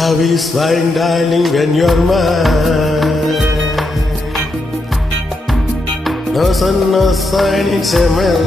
Love is fine, darling, when you're mine. No sun, no sign, it's a rain.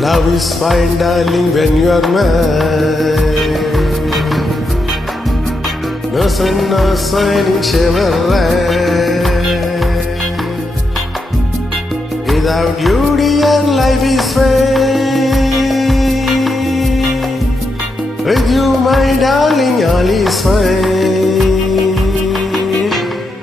Love is fine, darling, when you're mine. No sun, no sign, it's a rain. Without you, dear, life is vain. With you, my darling, all is.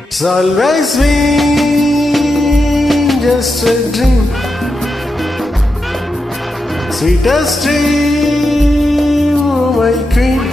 It's always been just a dream. Sweetest dream, oh my queen.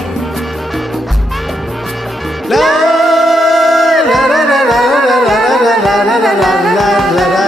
La la la la la la la la la la la la la la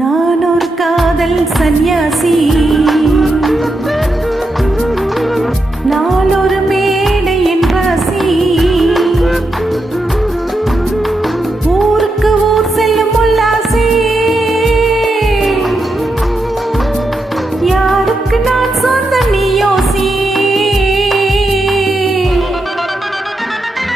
நான் कल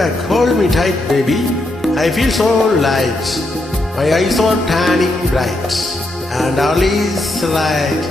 back, hold me tight, baby. I feel so light. My eyes are turning bright. And all is right.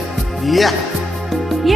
Yeah.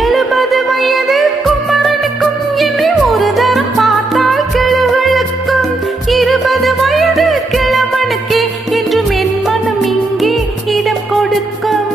எழுபது வயது குமரனுக்கும் என்னை ஒரு தரம் பார்த்தால் கிளுகிழுக்கும் இருபது வயது கிழவனுக்கே என்றும் என் மனம் இங்கே இடம் கொடுக்கும்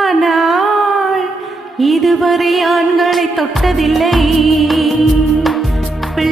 ஆனால் இதுவரை ஆண்களை தொட்டதில்லை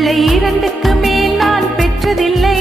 பிள்ளை இரண்டுக்கு மேல் நான் பெற்றதில்லை.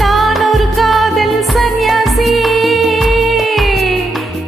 நான் ஒரு காதல் சன்னியாசி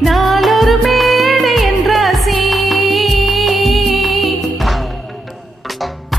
நான் ஒரு மேடை என்றாசி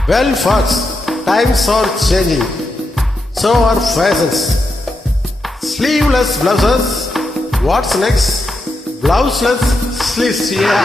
well fast times are changing so our fashions sleeveless blouses what's next blouseless sleeves yeah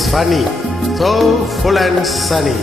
is funny, so full and sunny,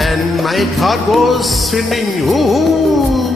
and my heart goes spinning. Ooh,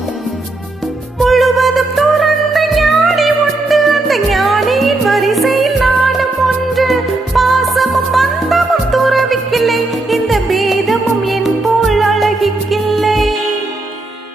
முழுவதும் துறந்த ஞானி உண்டு. அந்த ஞானியின் வரிசையில் நானும் ஒன்று. பாசமும் பந்தமும் துறவிக்கில்லை. இந்த பேதமும் என் போல் அழகிக்கில்லை.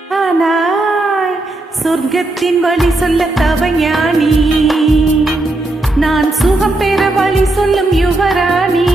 ஆனால் சொர்க்கத்தின் வழி சொல்ல தவஞானி. நான் சுகம் பெற வழி சொல்லும் யுவராணி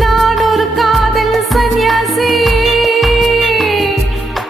நான் ஒரு காதல் சந்நியாசி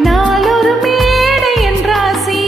நாளொரு மேடை என்றாசி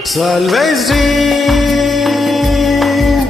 it's always dream,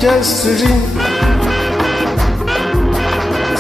just a dream.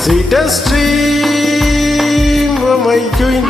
Sweetest dream, oh my queen.